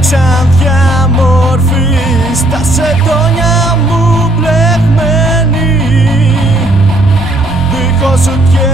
Έχω μια ξανθιά μορφή στα σεντόνια μου μπλεγμένη. Δίχως ούτε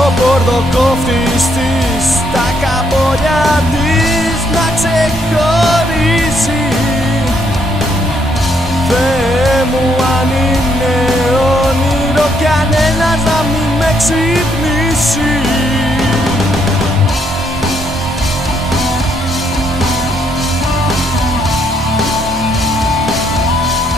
Ο πορδοκόφτης της τα καμπόλια της να ξεχωρίζει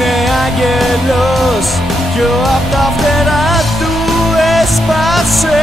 είναι άγγελος Ποιο απ' τα φτερά του έσπασε.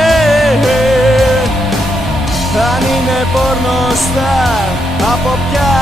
Αν είναι πορνοστάρ Από ποια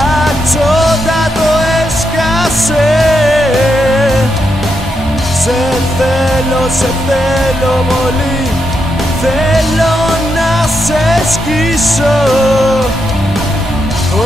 τσόντα το έσκασε. Σε θέλω, σε θέλω πολύ Θέλω να σε σκίσω.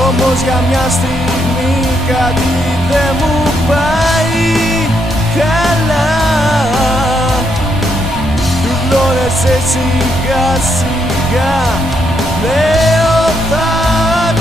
Όμως για μια στιγμή κάτι δεν μου πάει σιγά σιγά Λέω θα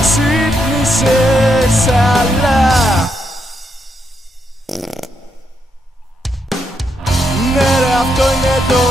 ξύπνησες αλλά Ναι ρε αυτό είναι το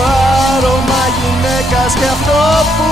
άρωμα γυναίκας και αυτό που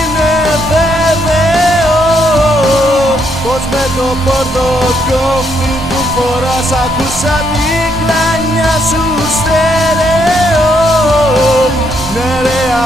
είναι βέβαιο. Πως με το πόρτο κόφι που φοράς ακούσα τη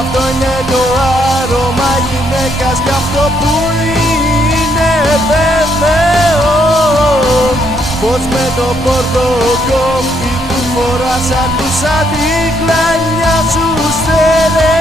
αυτό είναι το άρωμα γυναίκας και αυτό που είναι βέβαιο Πως με το πόρτο κόφι που φοράς ακούσα τη κλάνια σου στερεός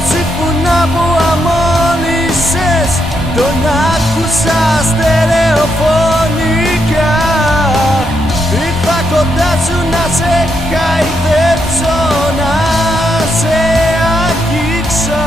Το τσιφούνα που αμόλυσες Τον άκουσα στερεοφωνικά Ήρθα κοντά σου να σε χαϊδέψω Να σε αγγίξω.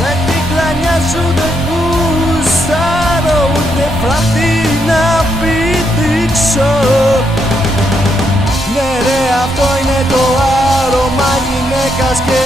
Με την κλανιά σου δεν γουστάρω ούτε φράχτη να πηδήξω. Ναι ρε αυτό είναι το άρωμα γυναίκας και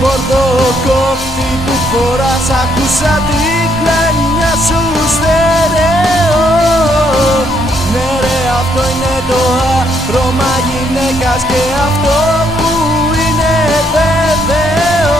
Πως με το πόρτο κόφτη που φοράς ακούσα την κλανιά σου στερεό. Ναι ρε αυτό είναι το άρωμα γυναίκας και αυτό που είναι βέβαιο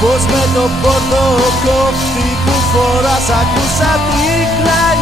Πως με το πόρτο κόφτη που φοράς ακούσα την κλανιά σου στερεό